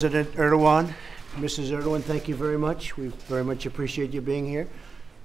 President Erdogan, Mrs. Erdogan, thank you very much. We very much appreciate you being here.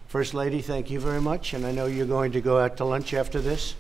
First Lady, thank you very much, and I know you're going to go out to lunch after this.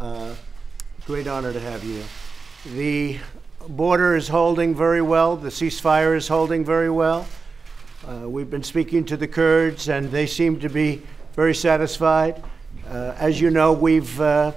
Uh, Great honor to have you. The border is holding very well, the ceasefire is holding very well. Uh, We've been speaking to the Kurds, and they seem to be very satisfied. Uh, As you know, we've uh,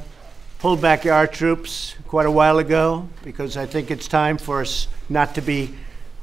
pulled back our troops quite a while ago because I think it's time for us not to be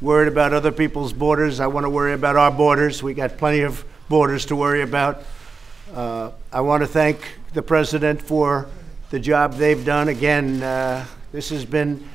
worried about other people's borders. I want to worry about our borders. We got plenty of borders to worry about. Uh, I want to thank the president for the job they've done. Again, uh, this has been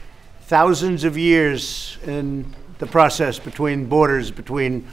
thousands of years in the process between borders between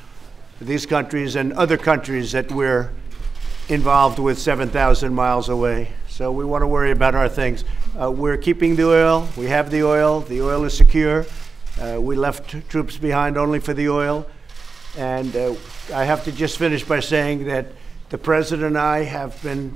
these countries and other countries that we're involved with 7,000 miles away. So we want to worry about our things. Uh, we're keeping the oil. We have the oil. The oil is secure. Uh, we left troops behind only for the oil. And uh, I have to just finish by saying that the president and I have been,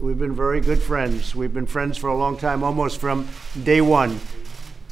we've been very good friends. We've been friends for a long time, almost from day one.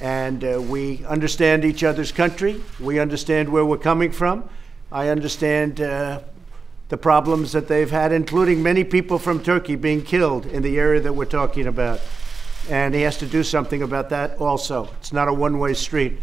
And uh, we understand each other's country. We understand where we're coming from. I understand uh, the problems that they've had, including many people from Turkey being killed in the area that we're talking about. And he has to do something about that also. It's not a one way street.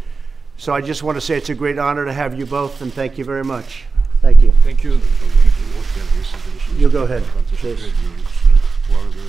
So I just want to say it's a great honor to have you both, and thank you very much. Thank you. Thank you. You go ahead. Ben teşekkür Please. ediyoruz. Bu arada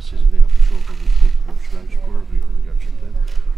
sizinle yapmış olduğumuz bu görüş gurur duyuyorum gerçekten.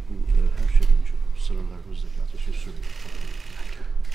Bu e, her şeyden önce sınırlarımızdaki ateşi sürüyor.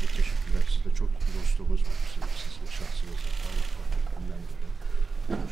Çok teşekkürler. Sizde çok dostluğumuz var.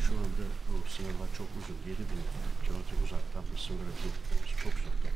Şu anda bu sınırlar çok uzun. 7 bin kilometre uzaktan bir sınır ödüyoruz. Çok uzaktan.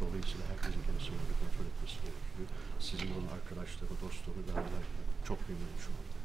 Dolayısıyla herkesin kendi sınırını kontrol etmesi gerekiyor. Sizin onun arkadaşları, dostluğunu ben çok memnunum şu anda.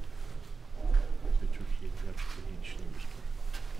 Ve Türkiye'de gerçekten iyi işlerimiz var.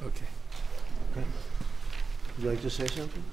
Okay. Would you like to say something?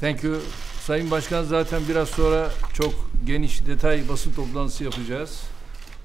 Thank you. Sayın Başkan zaten biraz sonra çok geniş detay basın toplantısı yapacağız.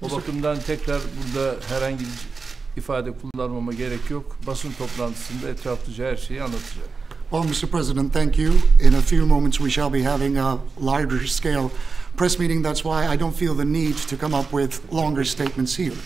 O bakımdan tekrar burada herhangi bir ifade kullanmama gerek yok. Basın toplantısında etraflıca her şeyi anlatacağım. Well, Mr. President, thank you. In a few moments, we shall be having a larger scale press meeting. That's why I don't feel the need to come up with longer statements here.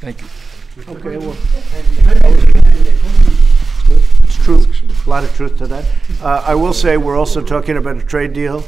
Thank you. Okay, well, it's true, a lot of truth to that. Uh, I will say, we're also talking about a trade deal.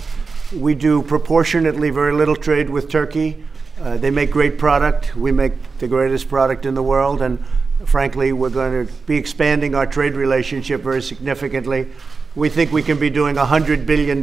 We do proportionately very little trade with Turkey. Uh, They make great product. We make the greatest product in the world, and frankly, we're going to be expanding our trade relationship very significantly. We think we can be doing $100 billion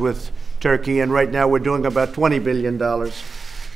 with Turkey, and right now, we're doing about $20 billion.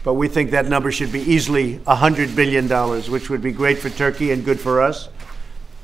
But we think that number should be easily $100 billion, which would be great for Turkey and good for us.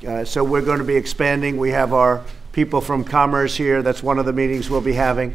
Uh, So we're going to be expanding. We have our people from Commerce here. That's one of the meetings we'll be having.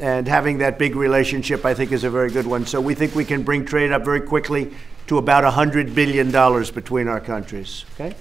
And having that big relationship, I think, is a very good one. So we think we can bring trade up very quickly to about $100 billion between our countries. Okay?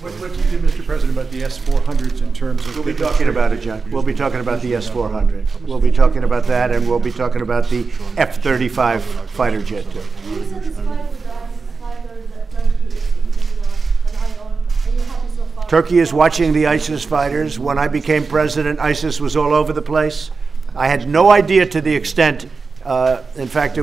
What, what do you do, Mr. President, about the S-400s in terms of? We'll be talking about it, John. We'll be talking about the S-400. We'll be talking about that, and we'll be talking about the F-35 fighter jet, too. Are you satisfied with the ISIS fighters that Turkey is keeping an eye on? Are you happy so far? Turkey is watching the ISIS fighters. When I became president, ISIS was all over the place. I had no idea to the extent. Uh, in fact, it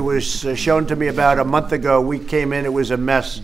was uh, shown to me about a month ago. We came in, it was a mess.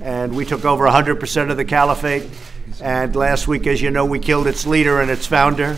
And we took over 100% of the caliphate. And last week, as you know, we killed its leader and its founder.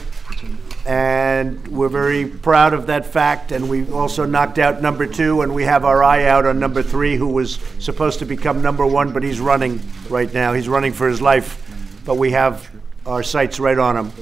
And we're very proud of that fact. And we also knocked out number two, and we have our eye out on number three, who was supposed to become number one, but he's running right now. He's running for his life, but we have our sights right on him.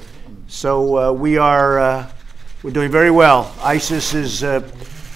So uh, we are uh, we're doing very well. ISIS is uh,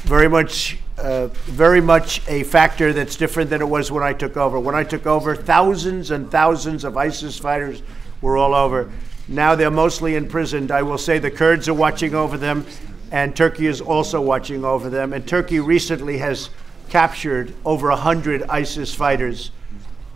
very much uh, very much a factor that's different than it was when I took over. When I took over, thousands and thousands of ISIS fighters were all over. Now they're mostly imprisoned. I will say the Kurds are watching over them, and Turkey is also watching over them. And Turkey recently has captured over 100 ISIS fighters,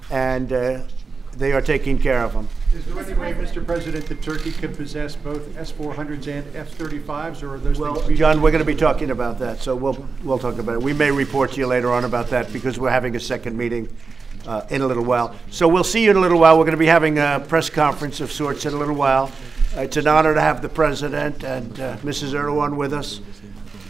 and uh, they are taking care of them. Is there any way, Mr. President, that Turkey could possess both S-400s and F-35s, or are those Well, things? we- John, we're going to be talking about that, so we'll, we'll talk about it. We may report to you later on about that because we're having a second meeting uh, in a little while. So we'll see you in a little while. We're going to be having a press conference of sorts in a little while. It's an honor to have the president and uh, Mrs. Erdogan with us.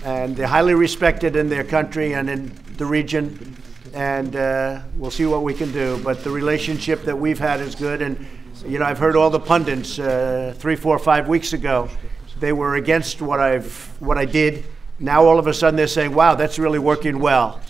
And they're highly respected in their country and in the region. And uh, we'll see what we can do. But the relationship that we've had is good. And, you know, I've heard all the pundits uh, three, four, five weeks ago. They were against what I've what I did. Now all of a sudden they're saying, "Wow, that's really working well."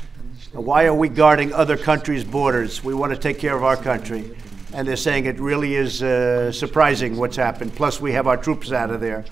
Why are we guarding other countries' borders? We want to take care of our country. And they're saying it really is uh, surprising what's happened. Plus, we have our troops out of there,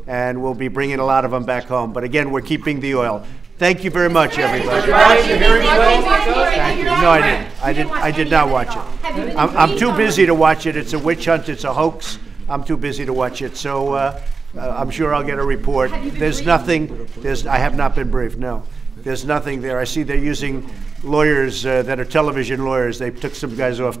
and we'll be bringing a lot of them back home. But again, we're keeping the oil. Thank you very much, everybody. Thank you. No, I didn't. I did. I did not watch it. I'm, I'm too busy to watch it. It's a witch hunt. It's a hoax. I'm too busy to watch it. So uh, uh, I'm sure I'll get a report. There's nothing. There's. I have not been briefed. No. There's nothing there. I see they're using lawyers uh, that are television lawyers. They took some guys off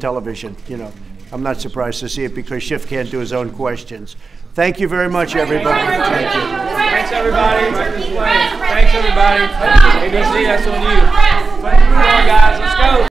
television. You know, I'm not surprised to see it because Schiff can't do his own questions. Thank you very much, everybody. Thank you. Thanks, everybody. Thanks, everybody. Hey, good to see us on you. Come on, guys. Let's go.